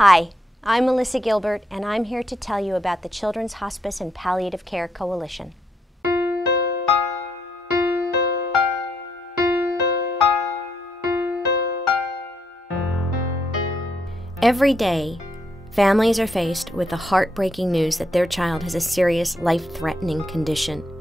Hi, I'm Melissa Gilbert, and I'm here to tell you about the Children's Hospice and Palliative Care Coalition. Every day, families are faced with the heartbreaking news that their child has a serious life threatening condition.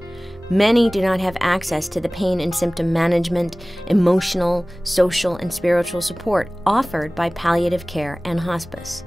Many do not have access to the pain and symptom management, emotional, social, and spiritual support offered by palliative care and hospice.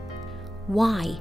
Why?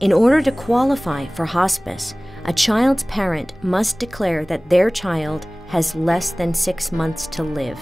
In order to qualify for hospice, a child's parent must declare that their child has less than six months to live.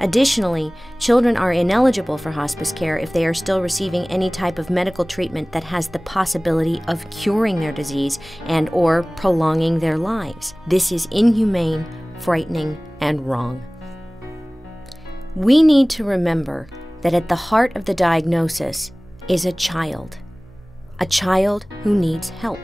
Additionally, children are ineligible for hospice care if they are still receiving any type of medical treatment that has the possibility of curing their disease and or prolonging their lives. This is inhumane, frightening, and wrong. We need to remember that at the heart of the diagnosis is a child. A child who needs help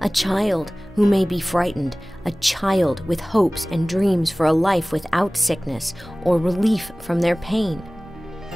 a child who may be frightened, a child with hopes and dreams for a life without sickness or relief from their pain,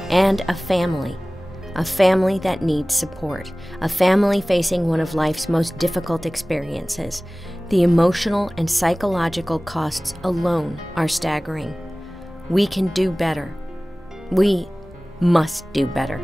and a family. A family that needs support, a family facing one of life's most difficult experiences. The emotional and psychological costs alone are staggering. We can do better. We must do better.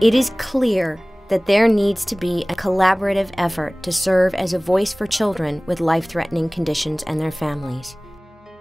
It is clear that there needs to be a collaborative effort to serve as a voice for children with life threatening conditions and their families.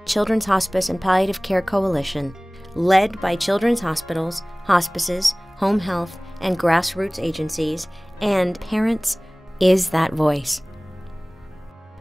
Children's Hospice and Palliative Care Coalition, led by children's hospitals, hospices, home health, and grassroots agencies, and parents, is that voice.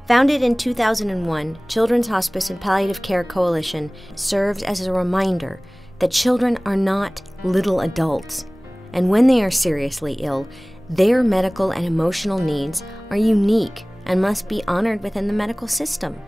Founded in 2001, Children's Hospice and Palliative Care Coalition serves as a reminder that children are not little adults and when they are seriously ill, their medical and emotional needs are unique and must be honored within the medical system.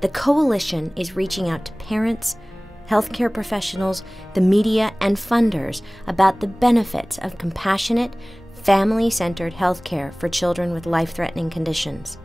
The coalition is reaching out to parents, healthcare professionals, the media, and funders about the benefits of compassionate, family centered healthcare for children with life threatening conditions.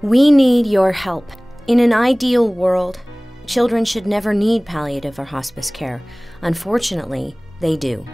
We need your help. In an ideal world, children should never need palliative or hospice care. Unfortunately, they do.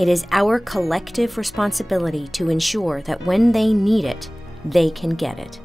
It is our collective responsibility to ensure that when they need it, they can get it.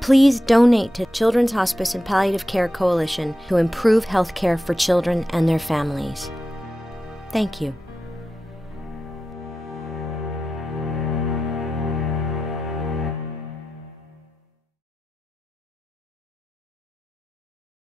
Please donate to Children's Hospice and Palliative Care Coalition to improve health care for children and their families. Thank you.